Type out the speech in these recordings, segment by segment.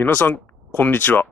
皆さん、こんにちは。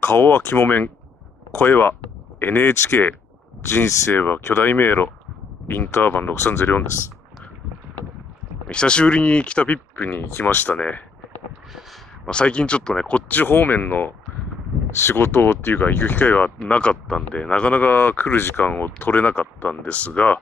顔は肝面、声は NHK、人生は巨大迷路、インターバン6304です。久しぶりに北比布に来ましたね。まあ、最近ちょっとね、こっち方面の仕事っていうか行く機会がなかったんで、なかなか来る時間を取れなかったんですが、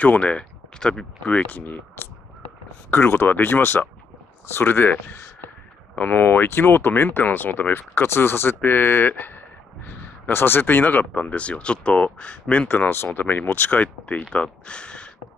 今日ね、北比布駅に来ることができました。それで、あの、駅ノートメンテナンスのため復活させて、させていなかったんですよ。ちょっとメンテナンスのために持ち帰っていた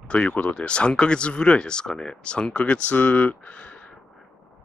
ということで、3ヶ月ぐらいですかね。3ヶ月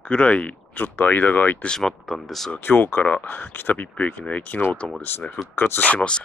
ぐらいちょっと間が空いてしまったんですが、今日から北比布駅の駅ノートもですね、復活します。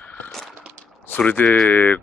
それで、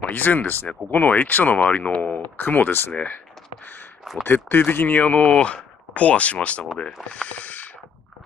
まあ、以前ですね、ここの駅舎の周りの雲ですね、もう徹底的にあの、ポアしましたので、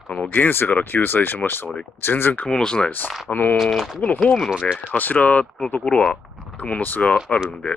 あの、現世から救済しましたので、全然蜘蛛の巣ないです。あのー、ここのホームのね、柱のところは蜘蛛の巣があるんで、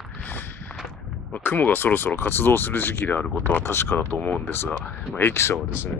まあ、雲がそろそろ活動する時期であることは確かだと思うんですが、まあ、駅舎はですね、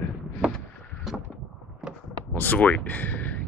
まあ、すごい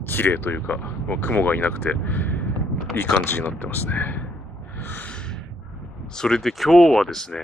綺麗というか、まあ、雲がいなくて、いい感じになってますね。それで今日はですね、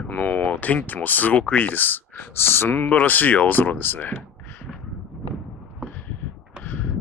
あのー、天気もすごくいいです。すんばらしい青空ですね。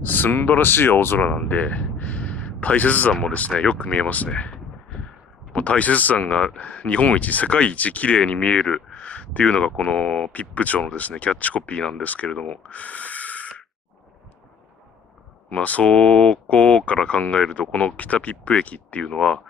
すんばらしい青空なんで、大雪山もですね、よく見えますね。大雪山が日本一、世界一綺麗に見えるっていうのがこのピップ町のですね、キャッチコピーなんですけれども。まあ、そこから考えると、この北ピップ駅っていうのは、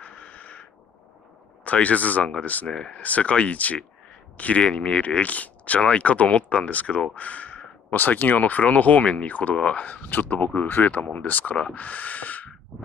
大雪山がですね、世界一綺麗に見える駅じゃないかと思ったんですけど、まあ、最近あの、富良野方面に行くことがちょっと僕増えたもんですから、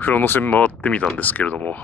富良野線回ってみたんですけれども、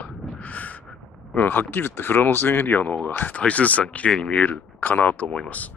うん、はっきり言って富良野線エリアの方が大雪山綺麗に見えるかなと思います。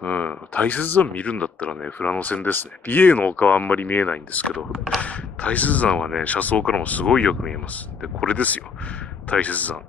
うん。大雪山見るんだったらね、富良野線ですね。美瑛の丘はあんまり見えないんですけど、大雪山はね、車窓からもすごいよく見えます。で、これですよ。大雪山。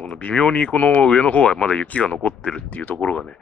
この微妙にこの上の方はまだ雪が残ってるっていうところがね、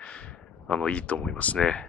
あの、いいと思いますね。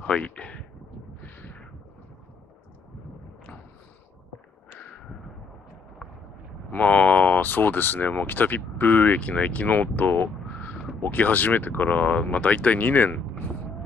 はい。まあ、そうですね。もう北比布駅の駅ノート置き始めてから、まあ大体2年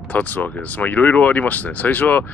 経つわけです。まあいろいろありましたね。最初は、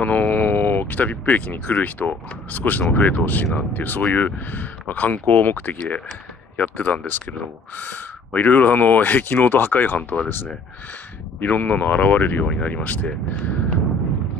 あのー、北比布駅に来る人、少しでも増えてほしいなっていう、そういう、まあ、観光目的でやってたんですけれども、まあ、いろいろあの、駅ノート破壊犯とかですね、いろんなの現れるようになりまして、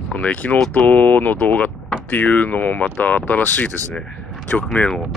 この駅ノートの動画っていうのもまた新しいですね、局面を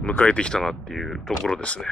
迎えてきたなっていうところですね。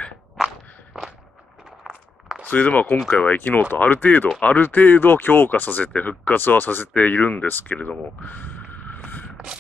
それでまあ今回は駅ノートある程度、ある程度強化させて復活はさせているんですけれども、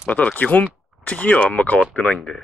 まあただ基本的にはあんま変わってないんで、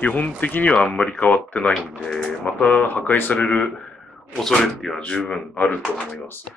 基本的にはあんまり変わってないんで、また破壊される恐れっていうのは十分あると思います。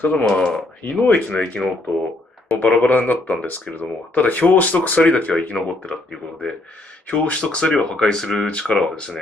ただまあ、伊納駅の駅ノート、バラバラになったんですけれども、ただ表紙と鎖だけは生き残ってたっていうことで、表紙と鎖を破壊する力はですね、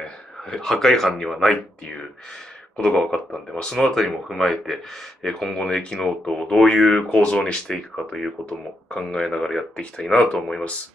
破壊犯にはないっていうことが分かったんで、まあ、そのあたりも踏まえて、今後の駅ノートをどういう構造にしていくかということも考えながらやっていきたいなと思います。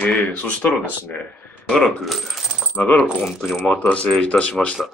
えー、そしたらですね、長らく、長らく本当にお待たせいたしました。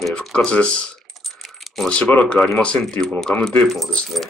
えー、復活です。このしばらくありませんっていうこのガムテープもですね、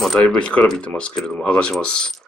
まあだいぶ干からびてますけれども、剥がします。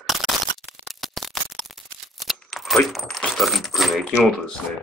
はい。北比布の駅ノートですね。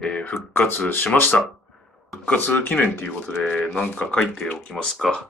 えー、復活しました。復活記念ということで、何か書いておきますか。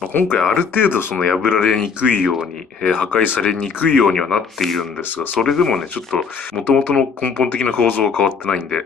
ま今回ある程度その破られにくいように、えー、破壊されにくいようにはなっているんですが、それでもね、ちょっと元々の根本的な構造は変わってないんで、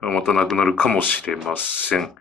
またなくなるかもしれません。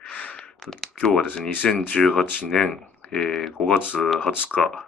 今日はですね、2018年、えー、5月20日、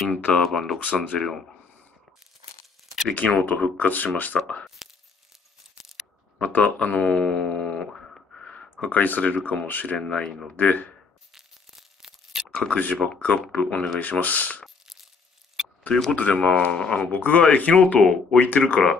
インターバン6304。で、昨日と復活しました。また、あのー、破壊されるかもしれないので、各自バックアップお願いします。ということで、まあ、あの、僕が駅ノートを置いてるから、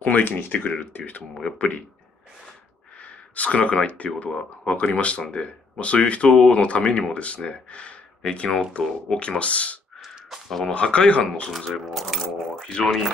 この駅に来てくれるっていう人も、やっぱり、少なくないっていうことが分かりましたんで、まあ、そういう人のためにもですね、駅ノートを置きます。あの、破壊犯の存在も、あの、非常に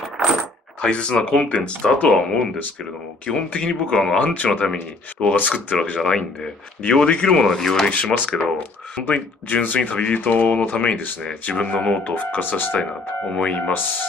大切なコンテンツだとは思うんですけれども、基本的に僕はあの、アンチのために動画作ってるわけじゃないんで、利用できるものは利用でしますけど、本当に純粋に旅人のためにですね、自分のノートを復活させたいなと思います。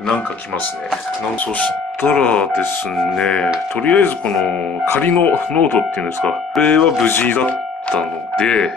なんか来ますね。なんそしたらですね、とりあえずこの仮のノートっていうんですか、これは無事だったので、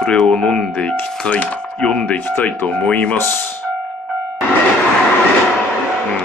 それを飲んでいきたい、読んでいきたいと思います。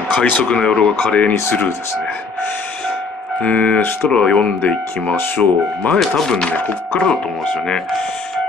快速なよろが華麗にスルーですね。えー、したら読んでいきましょう。前多分ね、こっからだと思うんですよね。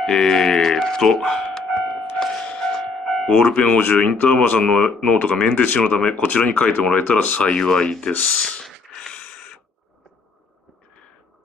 えーっと、ボールペン王子、インターバンさんのノートがメンテ中のため、こちらに書いてもらえたら幸いです。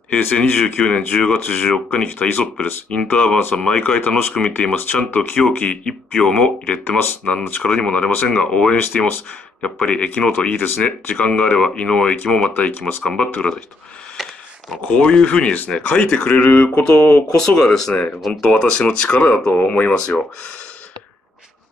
平成29年10月14日に来たイソップです。インターバンさん毎回楽しく見ています。ちゃんと清き一票も入れてます。何の力にもなれませんが、応援しています。やっぱり駅ノートいいですね。時間があれば、井上駅もまた行きます。頑張ってくださいと。こういうふうにですね、書いてくれることこそがですね、本当私の力だと思いますよ。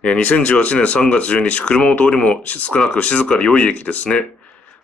2018年3月12日、車の通りも少なく静かで良い駅ですね。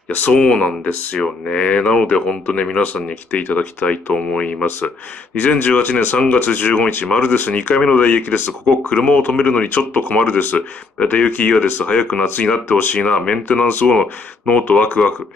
いや、そうなんですよね。なので本当ね、皆さんに来ていただきたいと思います。2018年3月15日、丸です。2回目の大駅です。ここ車を止めるのにちょっと困るです。大雪嫌です。早く夏になってほしいな。メンテナンス後のノートワクワク。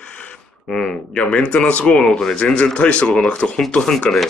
うん。いや、メンテナンス後のノートね、全然大したことなくて、本当なんかね、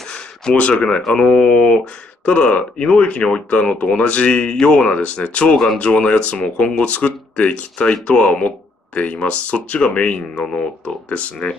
申し訳ない。あのー、ただ、井上駅に置いたのと同じようなですね、超頑丈なやつも今後作っていきたいとは思ってています。そっちがメインのノートですね。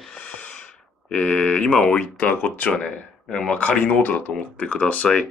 えー、今置いたこっちはね、まあ、仮ノートだと思ってください。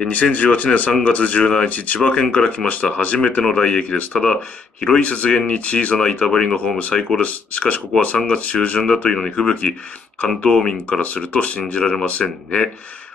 2018年3月17日、千葉県から来ました。初めての来駅です。ただ、広い雪原に小さな板張りのホーム最高です。しかしここは3月中旬だというのに吹雪、関東民からすると信じられませんね。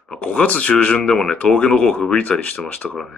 5月中旬でもね、峠の方吹雪いたりしてましたからね。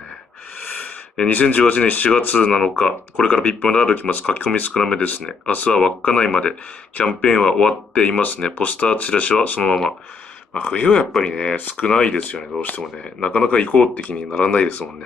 2018年7月7日、これからピップまで歩きます。書き込み少なめですね。明日は稚内まで。キャンペーンは終わっていますね。ポスターチラシはそのまま。まあ、冬はやっぱりね、少ないですよね。どうしてもね。なかなか行こうって気にならないですもんね。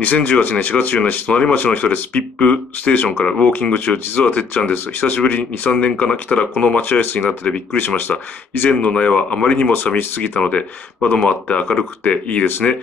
2018年4月17日、隣町の人です。ピップステーションからウォーキング中、実はてっちゃんです。久しぶりに2、3年かな来たらこの待合室になっててびっくりしました。以前の苗はあまりにも寂しすぎたので、窓もあって明るくていいですね。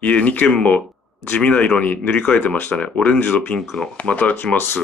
家2軒も地味な色に塗り替えてましたね。オレンジとピンクの。また来ます。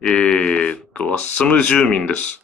えー、っと、アッサム住民です。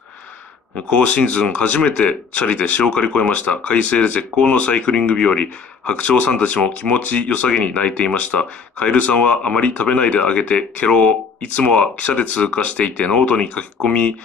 今シーズン初めてチャリで塩狩越えました。快晴で絶好のサイクリング日和。白鳥さんたちも気持ち良さげに鳴いていました。カエルさんはあまり食べないであげて、ケロいつもは汽車で通過していてノートに書き込み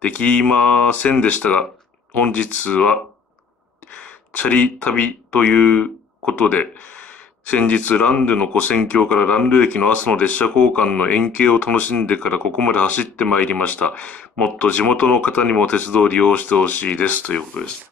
できませんでしたが、本日はチャリ旅ということで、先日ランルの古戦橋からランル駅の朝の列車交換の円形を楽しんでからここまで走ってまいりました。もっと地元の方にも鉄道を利用してほしいですということです。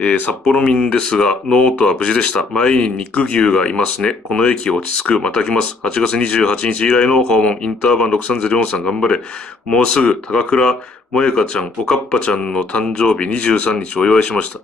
えー、札幌民ですが、ノートは無事でした。前に肉牛がいますね。この駅落ち着く。また来ます。8月28日以来の訪問。インターバン6304さん頑張れ。もうすぐ、高倉萌香ちゃん、おかっぱちゃんの誕生日23日お祝いしました。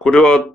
これは、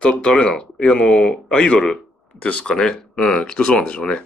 だ、誰なの？いや、あの、アイドルですかね。うん、きっとそうなんでしょうね。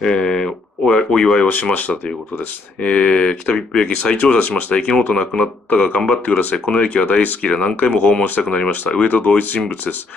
えー、お祝いをしましたということです。えー、北ビップ駅再調査しました。駅の音なくなったが頑張ってください。この駅は大好きで何回も訪問したくなりました。上と同一人物です。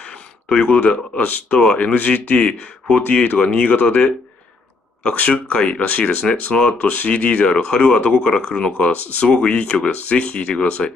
ということで、明日は NGT48 が新潟で握手会らしいですね。その後 CD である春はどこから来るのか、すごくいい曲です。ぜひ聴いてください。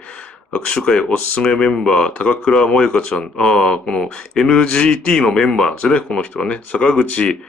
握手会おすすめメンバー、高倉萌香ちゃん、ああ、この NGT のメンバーですね、この人はね。坂口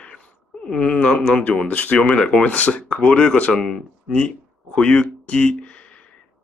な、なんて読むんだちょっと読めない。ごめんなさい。久保玲香ちゃんに、小雪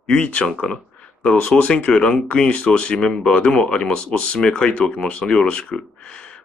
ゆいちゃんかな？など、総選挙へランクインしてほしいメンバーでもあります。おすすめ書いておきましたのでよろしく。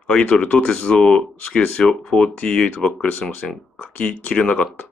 アイドルと鉄道好きですよ。48ばっかりすいません。書ききれなかった。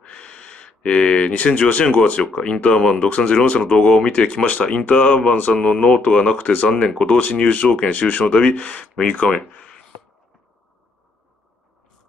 えー、2018年5月4日、インターマン6304さんの動画を見てきました。インターマンさんのノートがなくて残念。今年入賞権収支の旅、6日目。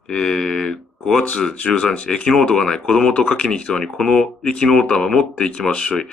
えー、5月13日、駅ノートがない。子供と書きに来たのに、この駅ノートは守っていきましょう。い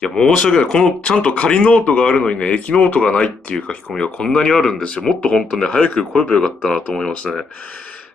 や、申し訳ない。この、ちゃんと仮ノートがあるのにね、駅ノートがないっていう書き込みがこんなにあるんですよ。もっと本当ね、早く来ればよかったなと思いますね。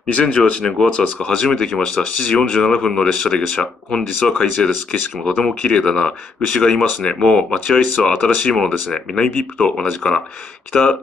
2018年5月20日初めて来ました。7時47分の列車で下車。本日は快晴です。景色もとても綺麗だな。牛がいますね。もう待合室は新しいものですね。南比布と同じかな。北、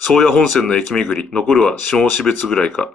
宗谷本線の駅巡り。残るは下士別ぐらいか。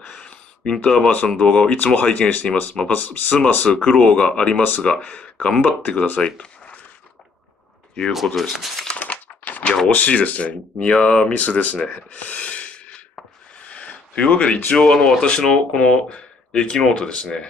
インターバンさんの動画をいつも拝見しています。まあ、ますます苦労がありますが、頑張ってください。ということですね。いや、惜しいですね。ニアミスですね。というわけで一応あの私のこの駅ノートですね、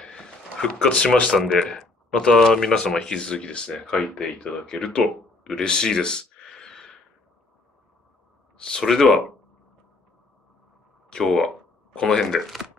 復活しましたんで、また皆様引き続きですね、書いていただけると嬉しいです。それでは、今日はこの辺で。